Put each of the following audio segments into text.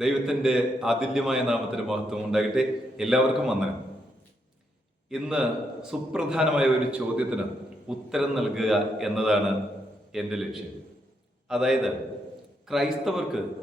ദൈവത്തിന്റെ അതുല്യമായ നാമത്തിന് മഹത്വം ഉണ്ടാകട്ടെ. എല്ലാവർക്കും വന്ദനം. ഇന്ന് സുപ്രധാനമായ ഒരു ചോദ്യത്തിന് ഉത്തരം നൽകുക എന്നതാണ് എന്റെ ലക്ഷ്യം. അതായത് ക്രൈസ്തവർക്ക്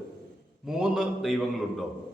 മൂന്ന് ദൈവങ്ങളുണ്ടോ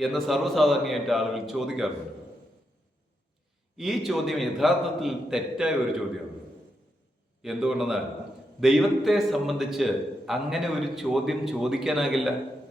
എന്ന് സർവസാധാരണയായിട്ട് ആളുകൾ ചോദിക്കാറുണ്ട്. ഈ ചോദ്യം യഥാർത്ഥത്തിൽ തെറ്റായ ഒരു ചോദ്യമാണ്. എന്തുകൊണ്ടെന്നാൽ ദൈവത്തെ സംബന്ധിച്ച് അങ്ങനെ ഒരു ചോദ്യം ചോദിക്കാനാകില്ല.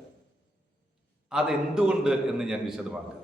അതെന്തുകൊണ്ട് എന്ന് ഞാൻ വിശദമാക്കാം.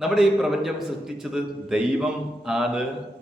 നമ്മുടെ ഈ പ്രപഞ്ചം സൃഷ്ടിച്ചത് ദൈവം ആണ്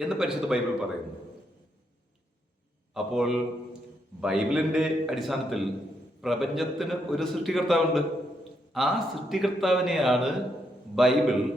എന്ന് പരിശുദ്ധ ബൈബിൾ പറയുന്നു. അപ്പോൾ ബൈബിളിന്റെ അടിസ്ഥാനത്തിൽ പ്രപഞ്ചത്തിന് ഒരു സൃഷ്ടികർത്താവുണ്ട്. ആ സൃഷ്ടികർത്താവിനെയാണ് ബൈബിൾ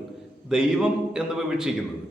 ദൈവം എന്ന് വിവക്ഷിക്കുന്നത്.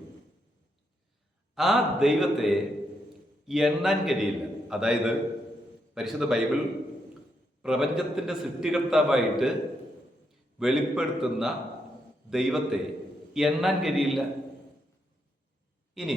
ആ ദൈവത്തെ എണ്ണാൻ കഴിയില്ല. അതായത് പരിശുദ്ധ ബൈബിൾ പ്രപഞ്ചത്തിന്റെ സൃഷ്ടികർത്താവായിട്ട് വെളിപ്പെടുത്തുന്ന ദൈവത്തെ എണ്ണാൻ കഴിയില്ല. ഇനി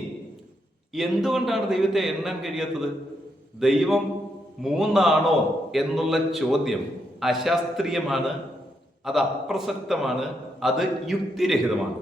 എന്തുകൊണ്ടാണ് ദൈവത്തെ എണ്ണാൻ കഴിയാത്തത്? ദൈവം മൂന്നാണോ എന്നുള്ള ചോദ്യം അശാസ്ത്രീയമാണ് അത് അപ്രസക്തമാണ് അത് യുക്തിരഹിതമാണ്.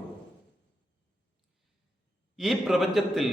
ഈ പ്രപഞ്ചത്തിൽ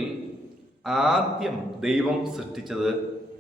ആദ്യം ദൈവം സൃഷ്ടിച്ചത്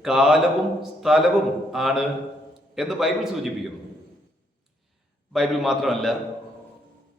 കാലവും സ്ഥലവും ആണ്. എന്ന് ബൈബിൾ സൂചിപ്പിക്കുന്നു. ബൈബിൾ മാത്രമല്ല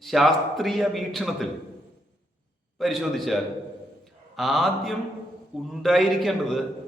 ശാസ്ത്രീയ വീക്ഷണത്തിൽ പരിശോധിച്ചാൽ ആദ്യം ഉണ്ടായിരിക്കേണ്ടത്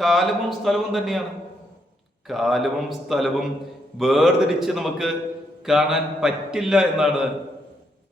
കാലവും സ്ഥലവും തന്നെയാണ്. കാലവും സ്ഥലവും വേർതിരിച്ച് നമുക്ക് കാണാൻ പറ്റില്ല എന്നാണ്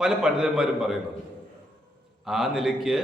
പല പണ്ഡിതന്മാരും പറയുന്നത്. ആ നിലയ്ക്ക്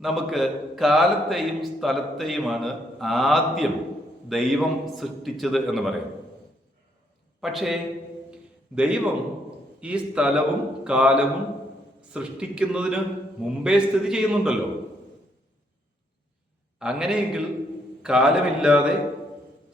നമുക്ക് കാലത്തെയും സ്ഥലത്തെയുമാണ് ആദ്യം ദൈവം സൃഷ്ടിച്ചത് എന്ന് പറയും. പക്ഷേ ദൈവം ഈ സ്ഥലവും കാലവും സൃഷ്ടിക്കുന്നതിന് മുമ്പേ സ്ഥിതി ചെയ്യുന്നുണ്ടല്ലോ. അങ്ങനെയെങ്കിൽ കാലമില്ലാതെ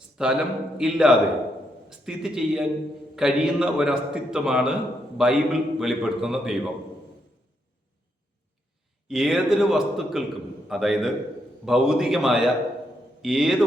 സ്ഥലം ഇല്ലാതെ സ്ഥിതി ചെയ്യാൻ കഴിയുന്ന ഒരു അസ്തിത്വമാണ് ബൈബിൾ വെളിപ്പെടുത്തുന്ന ദൈവം. ഏതൊരു വസ്തുക്കൾക്കും അതായത് ഭൗതികമായ ഏത്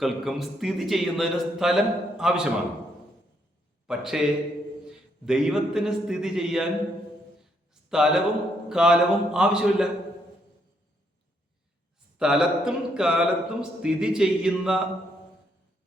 വസ്തുക്കൾക്കും സ്ഥിതി ചെയ്യുന്നതിന് സ്ഥലം ആവശ്യമാണ്. പക്ഷേ ദൈവത്തിന് സ്ഥിതി ചെയ്യാൻ സ്ഥലവും കാലവും ആവശ്യമില്ല. സ്ഥലത്തും കാലത്തും സ്ഥിതി ചെയ്യുന്ന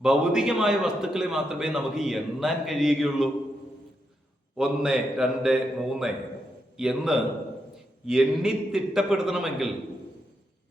ഭൗതികമായ വസ്തുക്കളെ മാത്രമേ നമുക്ക് എണ്ണാൻ കഴിയുകയുള്ളൂ. ഒന്ന് രണ്ട് മൂന്ന് എന്ന് എണ്ണി തിട്ടപ്പെടുത്തണമെങ്കിൽ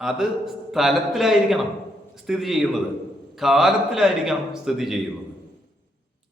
അത് സ്ഥലത്തിലായിരിക്കണം സ്ഥിതി ചെയ്യുന്നത്. കാലത്തിലായിരിക്കണം സ്ഥിതി ചെയ്യുന്നത്.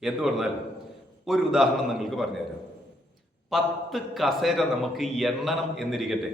എന്ന് പറഞ്ഞാൽ ഒരു ഉദാഹരണം നിങ്ങൾക്ക് പറഞ്ഞുതരാം. പത്ത് കസേര നമുക്ക് എണ്ണണം എന്നിരിക്കട്ടെ.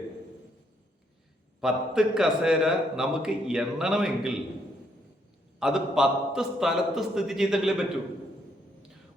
പത്ത് കസേര നമുക്ക് എണ്ണണമെങ്കിൽ അത് പത്ത് സ്ഥലത്ത് സ്ഥിതി ചെയ്തെങ്കിലേ പറ്റൂ.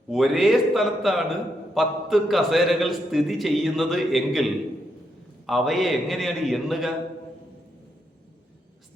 ഒരേ സ്ഥലത്താണ് പത്ത് കസേരകൾ സ്ഥിതി ചെയ്യുന്നത് എങ്കിൽ അവയെ എങ്ങനെയാണ് എണ്ണുക?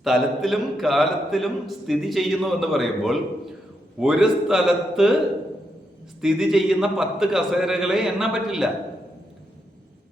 സ്ഥലത്തിലും കാലത്തിലും സ്ഥിതി ചെയ്യുന്നു എന്ന് പറയുമ്പോൾ ഒരു സ്ഥലത്ത് സ്ഥിതി ചെയ്യുന്ന പത്ത് കസേരകളെ എണ്ണാൻ പറ്റില്ല.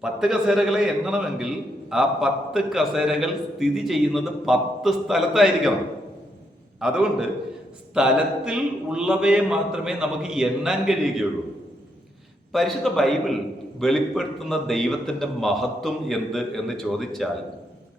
പത്ത് കസേരകളെ എണ്ണണമെങ്കിൽ ആ പത്ത് കസേരകൾ സ്ഥിതി ചെയ്യുന്നത് പത്ത് സ്ഥലത്തായിരിക്കണം. അതുകൊണ്ട് സ്ഥലത്തിൽ ഉള്ളവയെ മാത്രമേ നമുക്ക് എണ്ണാൻ കഴിയുകയുള്ളൂ. പരിശുദ്ധ ബൈബിൾ വെളിപ്പെടുത്തുന്ന ദൈവത്തിന്റെ മഹത്വം എന്ത് എന്ന് ചോദിച്ചാൽ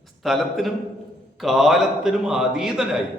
സ്ഥലത്തിനും കാലത്തിനും അതീതനായി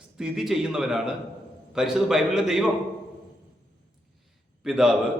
സ്ഥിതി ചെയ്യുന്നവനാണ് പരിശുദ്ധ ബൈബിളിലെ ദൈവം. പിതാവ്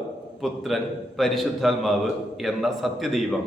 പുത്രൻ പരിശുദ്ധാത്മാവ് എന്ന സത്യദൈവം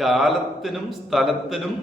കാലത്തിനും സ്ഥലത്തിനും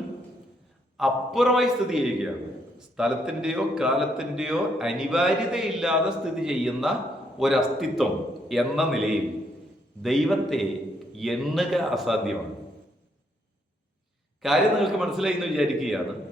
അപ്പുറമായി സ്ഥിതി ചെയ്യുകയാണ്. സ്ഥലത്തിന്റെയോ കാലത്തിന്റെയോ അനിവാര്യതയില്ലാതെ സ്ഥിതി ചെയ്യുന്ന ഒരസ്തിത്വം എന്ന നിലയിൽ ദൈവത്തെ എണ്ണുക അസാധ്യമാണ്. കാര്യം നിങ്ങൾക്ക് മനസ്സിലായി എന്ന് വിചാരിക്കുകയാണ്.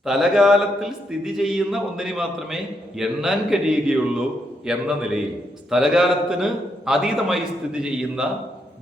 സ്ഥലകാലത്തിൽ സ്ഥിതി ചെയ്യുന്ന ഒന്നിനെ മാത്രമേ എണ്ണാൻ കഴിയുകയുള്ളൂ എന്ന നിലയിൽ. സ്ഥലകാലത്തിന് അതീതമായി സ്ഥിതി ചെയ്യുന്ന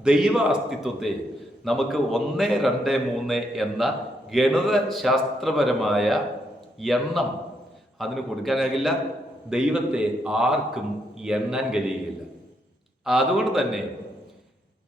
ദൈവ അസ്തിത്വത്തെ നമുക്ക് ഒന്ന് രണ്ട് മൂന്ന് എന്ന ഗണിത ശാസ്ത്രപരമായ എണ്ണം അതിന് കൊടുക്കാനാകില്ല. ദൈവത്തെ ആർക്കും എണ്ണാൻ കഴിയുകയില്ല. അതുകൊണ്ട് തന്നെ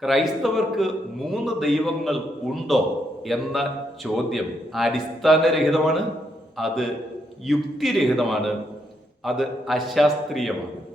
ക്രൈസ്തവർക്ക് മൂന്ന് ദൈവങ്ങൾ ഉണ്ടോ? എന്ന ചോദ്യം അടിസ്ഥാനരഹിതമാണ് അത് യുക്തിരഹിതമാണ് അത് അശാസ്ത്രീയമാണ്.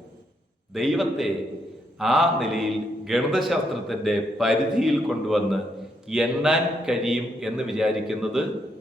ദൈവത്തെ ആ നിലയിൽ ഗണിതശാസ്ത്രത്തിന്റെ പരിധിയിൽ കൊണ്ടുവന്ന് എണ്ണാൻ കഴിയും എന്ന് വിചാരിക്കുന്നത്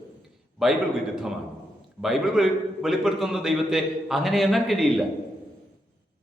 ബൈബിൾ വിരുദ്ധമാണ്. ബൈബിൾ വെളി- വെളിപ്പെടുത്തുന്ന ദൈവത്തെ അങ്ങനെ എണ്ണാൻ കഴിയില്ല.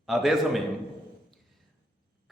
അതേസമയം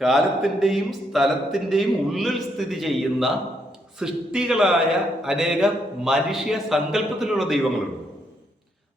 കാലത്തിന്റെയും സ്ഥലത്തിന്റെയും ഉള്ളിൽ സ്ഥിതി ചെയ്യുന്ന സൃഷ്ടികളായ അനേക മനുഷ്യ സങ്കല്പത്തിലുള്ള ദൈവങ്ങളുണ്ട്.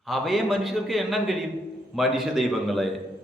അവയെ മനുഷ്യർക്ക് എണ്ണാൻ കഴിയും. മനുഷ്യ ദൈവങ്ങളെ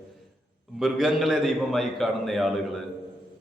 മൃഗങ്ങളെ ദൈവമായി കാണുന്ന ആളുകൾ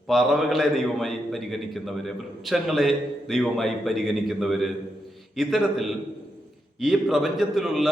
പറവുകളെ ദൈവമായി പരിഗണിക്കുന്നവര് വൃക്ഷങ്ങളെ ദൈവമായി പരിഗണിക്കുന്നവര്. ഇത്തരത്തിൽ ഈ പ്രപഞ്ചത്തിലുള്ള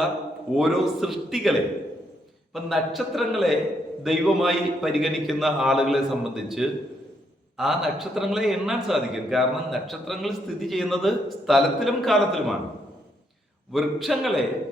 ഓരോ സൃഷ്ടികളെ ഇപ്പൊ നക്ഷത്രങ്ങളെ ദൈവമായി പരിഗണിക്കുന്ന ആളുകളെ സംബന്ധിച്ച് ആ നക്ഷത്രങ്ങളെ എണ്ണാൻ സാധിക്കും. കാരണം നക്ഷത്രങ്ങൾ സ്ഥിതി ചെയ്യുന്നത് സ്ഥലത്തിലും കാലത്തിലുമാണ്. വൃക്ഷങ്ങളെ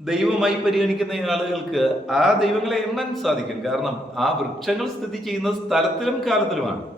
ദൈവമായി പരിഗണിക്കുന്ന ആളുകൾക്ക് ആ ദൈവങ്ങളെ എണ്ണാൻ സാധിക്കും. കാരണം ആ വൃക്ഷങ്ങൾ സ്ഥിതി ചെയ്യുന്നത് സ്ഥലത്തിലും കാലത്തിലുമാണ്.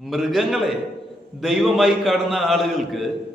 മൃഗങ്ങളെ ദൈവമായി കാണുന്ന ആളുകൾക്ക്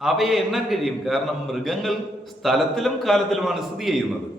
അവയെ എണ്ണാൻ കഴിയും. കാരണം മൃഗങ്ങൾ സ്ഥലത്തിലും കാലത്തിലുമാണ് സ്ഥിതി ചെയ്യുന്നത്.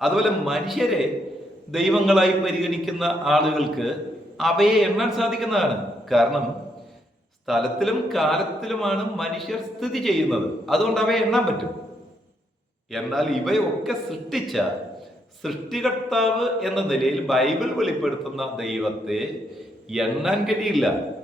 അതുപോലെ മനുഷ്യരെ ദൈവങ്ങളായി പരിഗണിക്കുന്ന ആളുകൾക്ക് അവയെ എണ്ണാൻ സാധിക്കുന്നതാണ്. കാരണം സ്ഥലത്തിലും കാലത്തിലുമാണ് മനുഷ്യർ സ്ഥിതി ചെയ്യുന്നത്. അതുകൊണ്ട് അവയെ എണ്ണാൻ പറ്റും. എന്നാൽ ഇവയൊക്കെ സൃഷ്ടിച്ച സൃഷ്ടികർത്താവ് എന്ന നിലയിൽ ബൈബിൾ വെളിപ്പെടുത്തുന്ന ദൈവത്തെ എണ്ണാൻ കഴിയില്ല.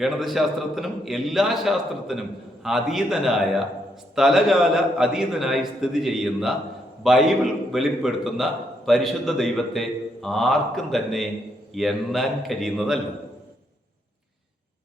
ഗണിതശാസ്ത്രത്തിനും എല്ലാ ശാസ്ത്രത്തിനും അതീതനായ സ്ഥലകാല അതീതനായി സ്ഥിതി ചെയ്യുന്ന ബൈബിൾ വെളിപ്പെടുത്തുന്ന പരിശുദ്ധ ദൈവത്തെ ആർക്കും തന്നെ എണ്ണാൻ കഴിയുന്നതല്ല.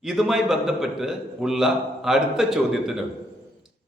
ഇതുമായി ബന്ധപ്പെട്ട് ഉള്ള അടുത്ത ചോദ്യത്തിന്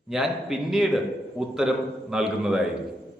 ഞാൻ പിന്നീട് ഉത്തരം നൽകുന്നതായിരിക്കും.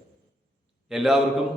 എല്ലാവർക്കും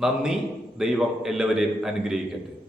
നന്ദി. ദൈവം എല്ലാവരെയും അനുഗ്രഹിക്കട്ടെ.